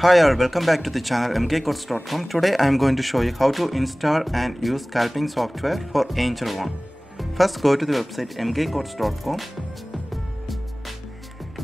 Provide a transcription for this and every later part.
Hi all, welcome back to the channel mkcodez.com. Today I am going to show you how to install and use scalping software for Angel One. First go to the website mkcodez.com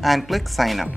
and click sign up.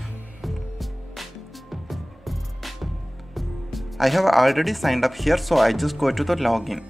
I have already signed up here so I just go to the login.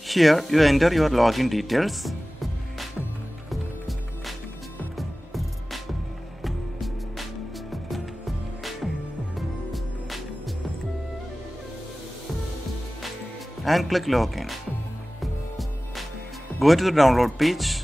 Here you enter your login details and click login. Go to the download page,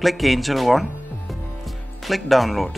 click Angel One, click download.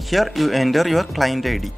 Here you enter your client ID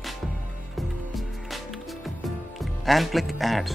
and click add.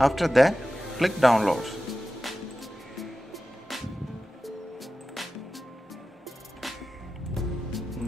After that, click download.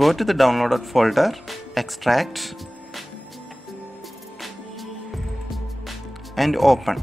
Go to the downloaded folder, extract and open.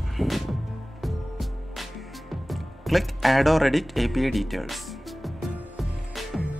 Click add or edit API details.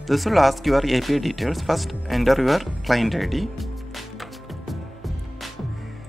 This will ask your API details. First enter your client ID.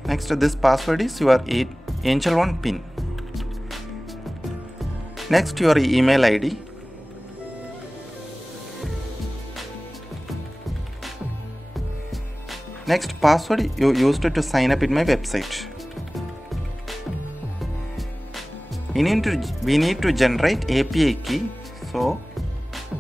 Next to this password is your Angel One pin. Next your email ID Next password you used to sign up in my website. We need to, we need to generate API key. So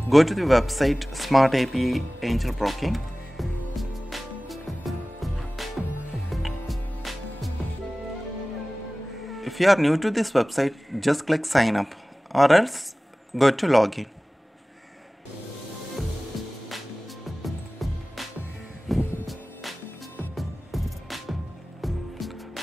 go to the website Smart API Angel Broking. If you are new to this website, just click sign up or else go to login.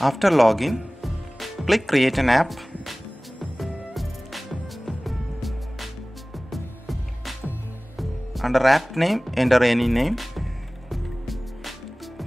After login, click create an app. Under app name, enter any name.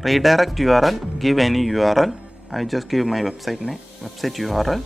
Redirect URL, give any URL. I just give my website name, website URL.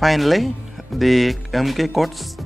Finally, the MK Codez,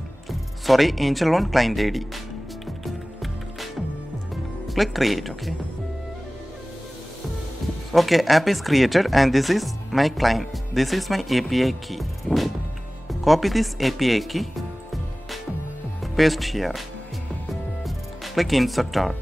sorry, Angel One client ID. Click create, okay okay app is created and this is my client. This is my API key. Copy this API key. Paste here. Click insert all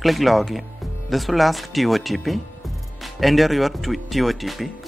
click login. This will ask TOTP enter your TOTP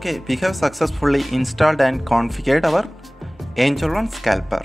Okay, we have successfully installed and configured our Angel One Scalper.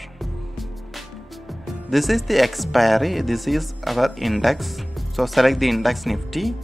This is the expiry, this is our index. So select the index Nifty,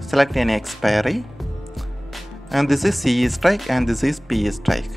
select any expiry and this is CE strike and this is PE strike.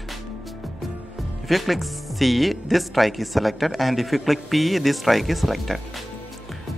If you click CE, this strike is selected and if you click PE, this strike is selected.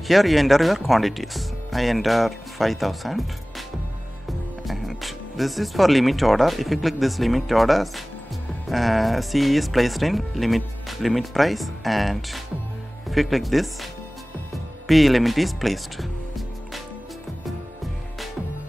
Here you enter your quantities. I enter 5000 this is for limit order. If you click this limit order uh, C is placed in limit limit price and if you click this P limit is placed.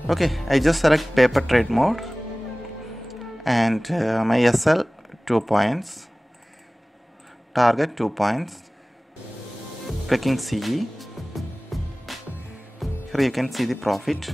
Okay I just select paper trade mode and uh, my SL 2 points target 2 points clicking CE here you can see the profit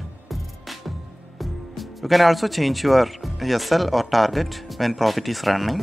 you can also change your SL or target when profit is running.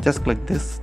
Just click this.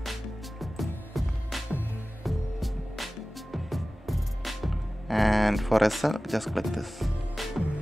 And for SL, just click this.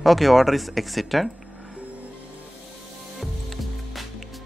Okay, order is exited.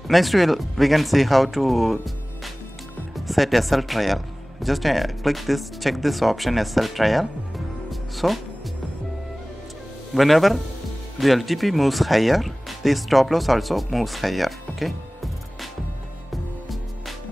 Next, we'll, we can see how to set SL trial. Just uh, click this, check this option SL trial. So, whenever the LTP moves higher. The stop loss also moves higher okay?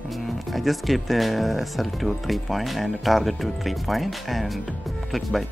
Um, I just keep the sell to 3 point and target to 3 point and click buy.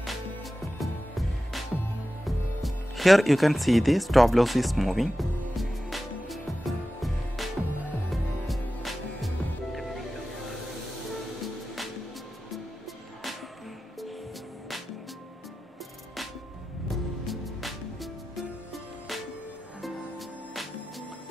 Here you can see the stop loss is moving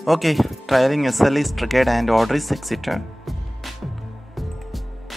Okay, trailing SL is triggered and order is exited.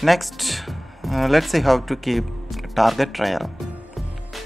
Next, uh, let's see how to keep target trial.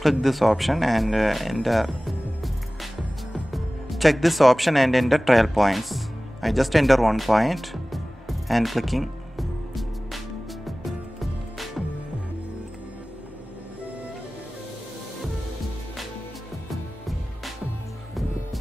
Click this option and uh, enter. Check this option and enter trial points. I just enter one point and clicking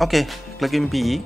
okay clicking PE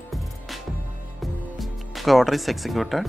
okay, order is executed.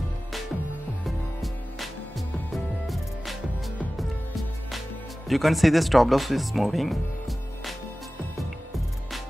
You can see the stop loss is moving.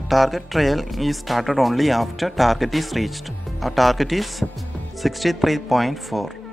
Target trail is started only after target is reached. Our target is 63.4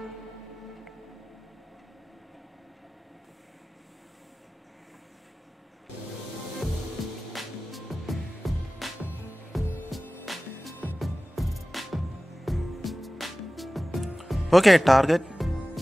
okay target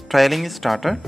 trailing is started.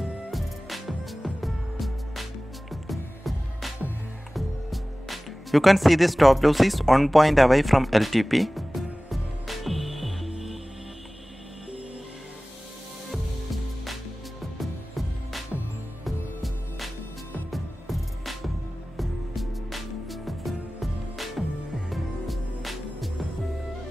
You can see the stop loss is one point away from LTP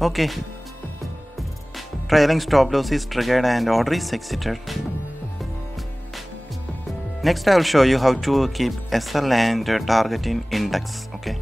okay. Trailing stop loss is triggered and order is exited. Next i will show you how to keep sl and target in index okay?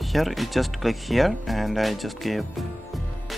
Here you just click here and i just give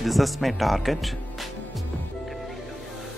this is my target.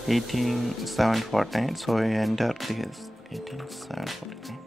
18749 so I enter this. 18749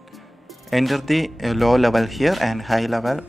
enter the low level here and high level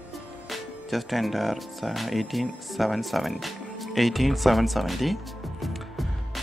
just enter 18770 18770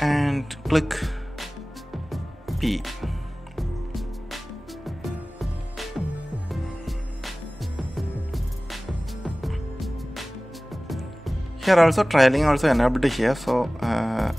and click P. Here also trailing also enabled here so uh,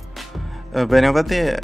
uh, whenever the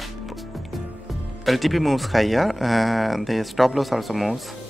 LTP moves higher uh, the stop loss also moves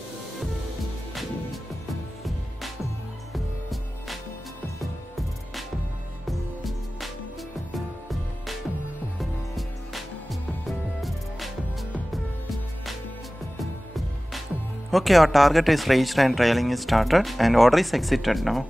okay our target is reached and trailing is started and order is exited now.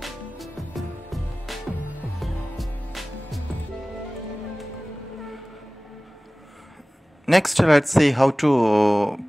Next let's see how to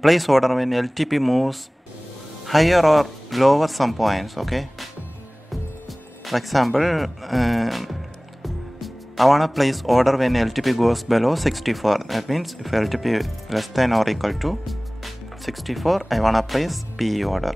place order when LTP moves higher or lower some points okay? For example um, I want to place order when LTP goes below 64 that means if LTP less than or equal to 64 I wanna place PE order.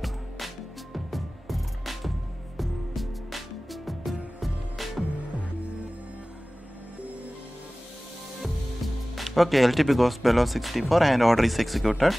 Okay LTP goes below 64 and order is executed.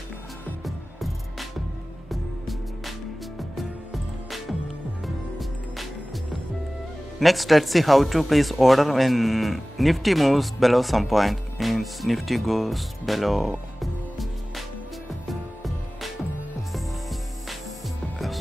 Next let's see how to place order when nifty moves below some point. Means nifty goes below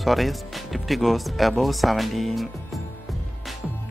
sorry Nifty goes above 17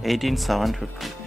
18750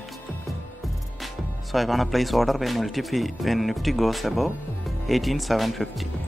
so I wanna place order when LTP when Nifty goes above 18750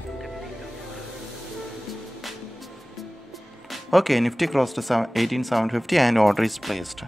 okay Nifty crossed 18750 and order is placed.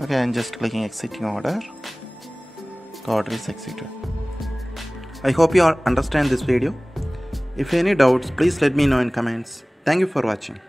Okay I'm just clicking exiting order. The order is exited. I hope you all understand this video if any doubts, please let me know in comments. Thank you for watching.